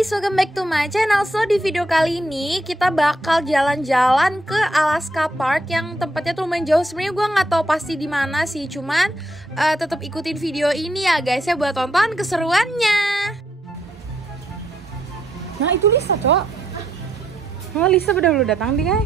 guys, welcome back to my channel. So di video kali ini kita bakal jalan-jalan ke Alaska Park Yang tempatnya tuh lumayan jauh. Sebenarnya gue nggak tahu pasti di mana sih Cuman uh, tetap ikutin video ini ya guys ya Buat tonton keseruannya. Nah itu Lisa cok Oh Lisa udah lu datang deh guys.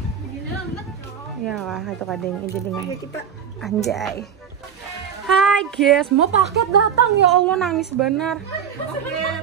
Ya lah itu kadang ini dengan Anjay Hai guys, mau paket datang ya Allah nangis benar.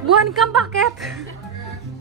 Buan kam paket.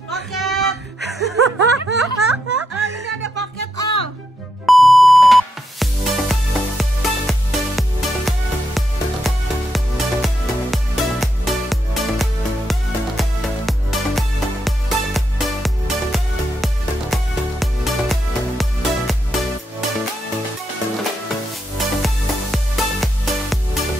Paket. ini ada paket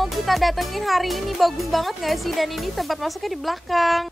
mau kita datengin hari ini Bagus banget gak sih? Dan ini tempat masuknya di belakang.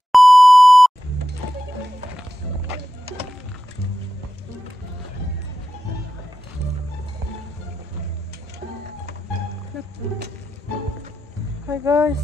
Hai guys.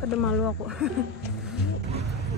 Ada malu aku.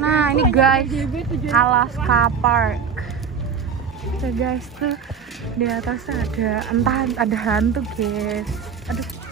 Nah ini guys Alaska Park. Tuh guys tuh di atas ada entah ada hantu guys. Aduh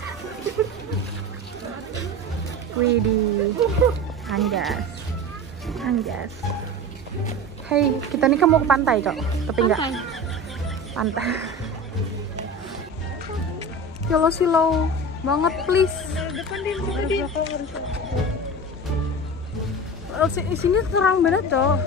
Widih anjas. Anjas. Hei kita nih mau ke pantai kok tapi enggak. Pantai. Ya lo silau banget please. Oh, si- sini terang banget cok.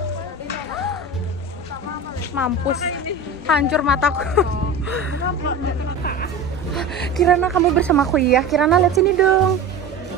Mampus. Hancur mataku. Kirana kamu bersamaku ya. Kirana lihat sini dong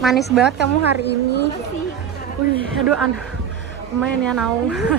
manis banget kamu hari ini Wih, aduh an lumayan ya naung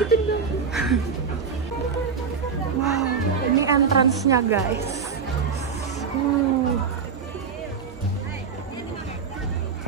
wow ini entrance-nya guys uh.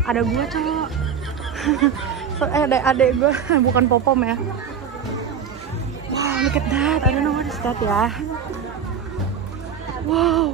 ada gua cowok So, eh ada adek gua bukan popom ya Wow, look at that. I don't know what is that ya. Wow.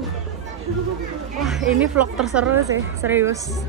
Wah, ini vlog terseru sih, serius.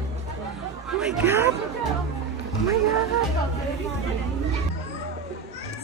Oh my god. Oh my god.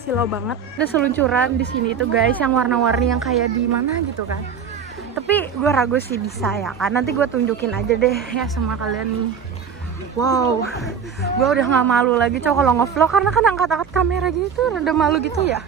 Silau banget. Ada seluncuran di sini tuh guys yang warna-warni yang kayak di mana gitu kan. Tapi gue ragu sih bisa ya kan. Nanti gue tunjukin aja deh ya sama kalian nih. Wow, gue udah nggak malu lagi cowok kalau ngevlog karena kan angkat-angkat kamera gitu rada malu gitu ya.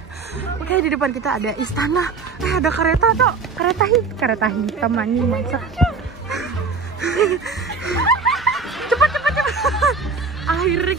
Oke di depan kita ada istana, eh ada kereta cok, kereta hit, kereta hitam anjing bangsa.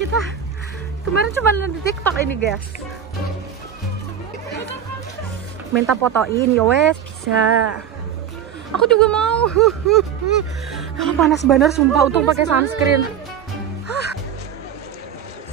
Kita kemarin cuma di TikTok ini guys. Minta fotoin, yo wes bisa. Aku juga mau. Ah, panas banget sumpah untung pakai sunscreen. Hah.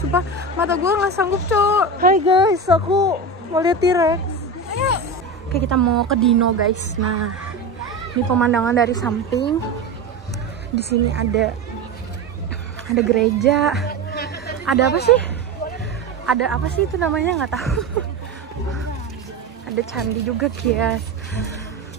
Sumpah mata gue nggak sanggup cok. Hai guys, aku mau lihat T-Rex. Oke kita mau ke Dino guys. Nah ini pemandangan dari samping. Di sini ada ada gereja. Ada apa sih? Ada apa sih itu namanya nggak tahu. ada candi juga guys.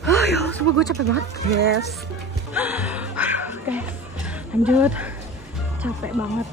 Oh ya, sumpah gue capek banget guys. Guys, lanjut. Capek banget.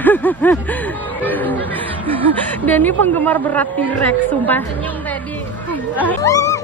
Dan ini penggemar berat T-Rex, sumpah.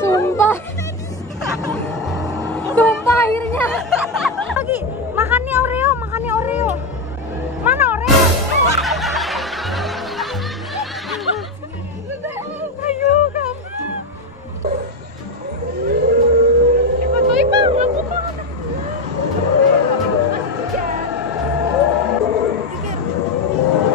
Sumpah. Sumpah akhirnya. Lagi Oreo, makannya Oreo.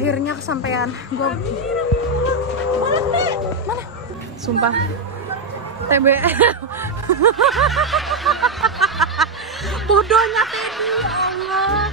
Akhirnya kesampaian. Gua mana? Sumpah. TBL. Bodohnya Teddy, Allah.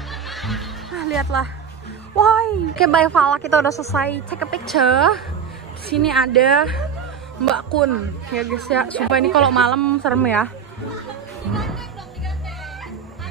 Nah, lihatlah. Woi, oke bye Fala kita udah selesai take a picture. Di sini ada Mbak Kun ya guys ya sumpah ini kalau malam serem ya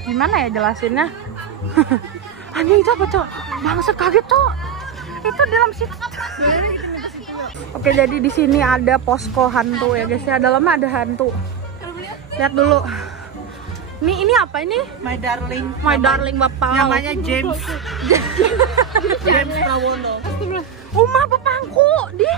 gimana ya jelasinnya anjing itu apa cok bangsat kaget cok itu dalam situ oke jadi di sini ada posko hantu ya guys. Ya dalamnya ada hantu. Lihat dulu. Ini ini apa ini? My darling. my darling bapak. Namanya James. James Prawono. Uma pepangku di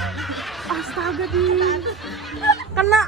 astaga di kena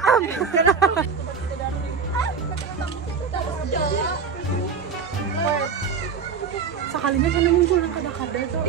sekalinya sana muncul yang kada-kada tuh.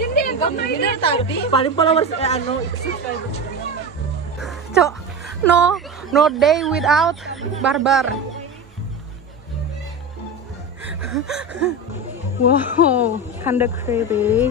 Paling followers eh subscribers. cok no no day without barbar. Wow kinda creepy.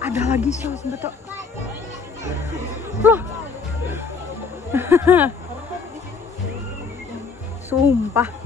Ada lagi show sebetul loh. Sumpah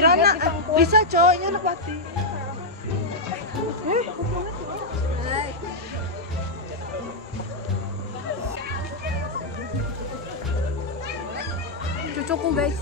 Kira na bisa cowoknya anak pati. cucuku guys.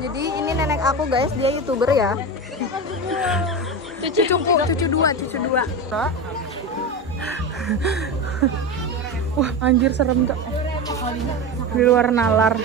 Jadi ini nenek aku guys dia youtuber ya. Cucuku cucu dua cucu dua. Wah anjir serem tuh di luar nalar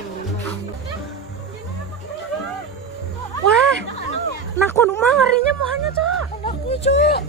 nakon umah ngarinya mohanya cok. Anakku cok.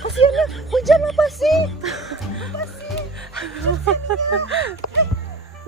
Kasiannya hujan apa sih?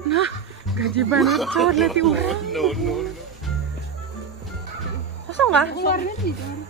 Nah gaji banget cok nanti urang kosong nggak?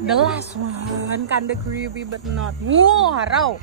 Gelas one. Kinda creepy but not. Wow harau.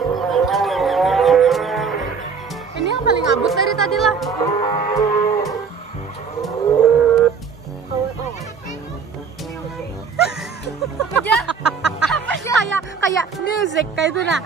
ini yang paling abut dari tadi lah. Kayak kayak music kayak itu nah.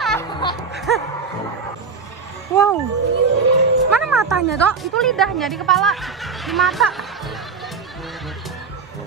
Wow. Mana matanya dok itu lidahnya di kepala di mata.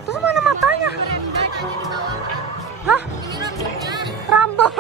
Terus mana matanya? Hah? Rambut.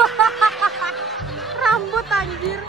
Rambut anjir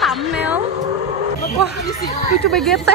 thumbnail? Wah lucu BGT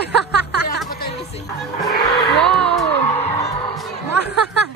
wow.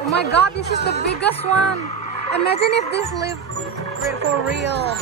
Oh my god this is the biggest one. Imagine if this live for real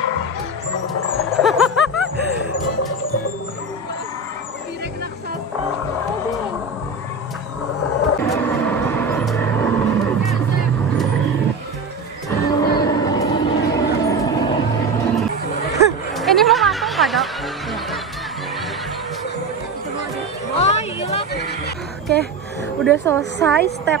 selesai step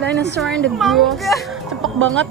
dinosaur in the ghost. Cepet banget.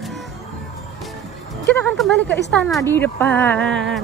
Kita akan kembali ke istana di depan.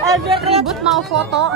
Ada Ribut mau foto.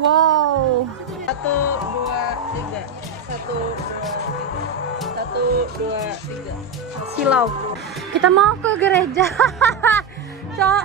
Wow. satu dua tiga satu dua tiga satu dua tiga. Silau. Kita mau ke gereja. Cok.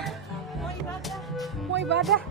Mau ibadah.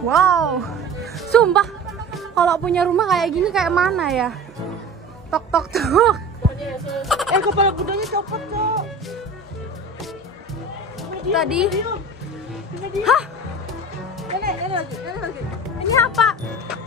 Wow. Sumpah. Kalau punya rumah kayak gini kayak mana ya? Tok tok tok. Eh kepala kudanya copot cok. Tadi. Hah? Ini ini lagi ini lagi. Ini apa?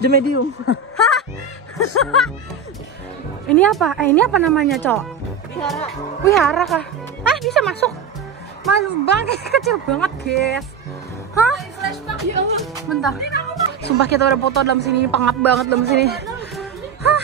The medium. Hah? ini apa? Eh, ini apa namanya, Cok? Tiara. Wihara kah? Eh, bisa masuk? Masuk bang, kecil banget, guys. Hah? Ya Allah. Bentar. Sumpah kita udah foto dalam sini, pengap banget dalam sini. Hah?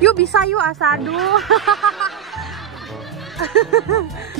Yuk bisa yuk asadu.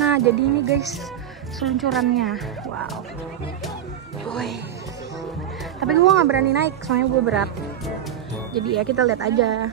nah, jadi ini guys seluncurannya. Wow. Woi. Tapi gue nggak berani naik, soalnya gue berat. Jadi ya kita lihat aja.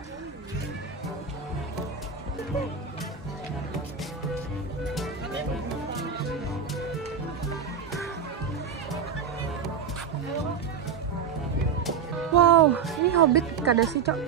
Hobbit kada sih, Cok?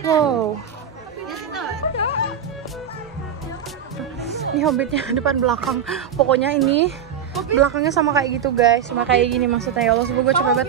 Wow. Ini hobbitnya depan belakang. Pokoknya ini belakangnya sama kayak gitu guys, sama kayak gini maksudnya ya Allah. Semoga gue capek banget.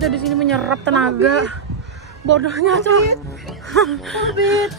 Ya di sini menyerap tenaga. Bodohnya tuh. Hobbit.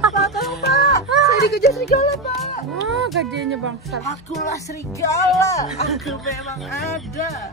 Pak, tolong Pak. Saya dikejar serigala Pak. Wah, gajinya bangsat. Akulah serigala. Aku memang ada.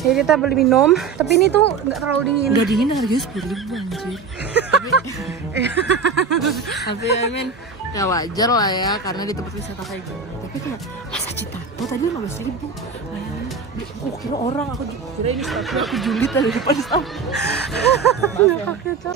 Jadi kita beli minum, tapi ini tuh nggak terlalu dingin. Gak dingin harganya sepuluh ribu anjir. Tapi, tapi I mean, ya wajar lah ya karena di tempat wisata kayak gitu. Tapi kayak masa Citato tadi lima belas ribu. Aku kira orang, aku kira ini sepatu aku julid ada di depan staf. Maaf ya.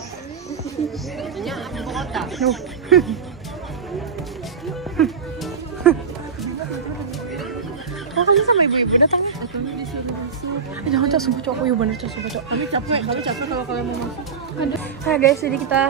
Oh, kan sama ibu-ibu datangnya. Datangnya di sini masuk. Eh, jangan cok, sumpah cok. Oh iya bener cok, sumpah cok. Kami capek, kami capek kalau kalian mau masuk. Aduh. Nah guys, jadi kita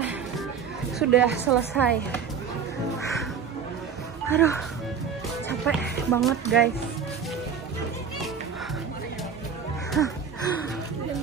sudah selesai. Aduh, capek banget guys.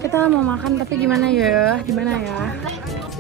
Kita mau makan tapi gimana ya? Gimana ya?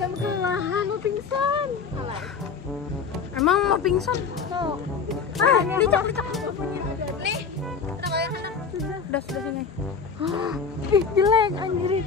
Jam kelelahan mau pingsan. Emang mau pingsan? Ah, ini cok, ini cok. Nih, udah bayar sana. Sudah, sudah sini. Ah, ih, jelek anjir.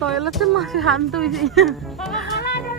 Toiletnya masih hantu isinya. Coca-Cola adalah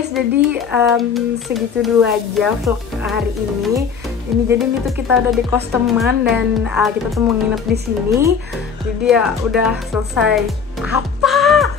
Guys, jadi em, segitu dulu aja vlog hari ini. Ini jadi ini tuh kita udah di kos teman dan uh, kita tuh mau nginep di sini. Jadi ya udah selesai. Apa?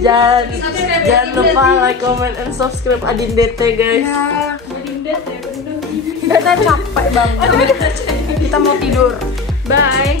jangan jangan lupa like, comment, and subscribe Adindete guys. Ya. Kita capek banget. Kita mau tidur. Bye.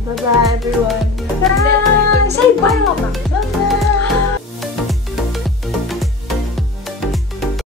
Bye bye everyone. Bye.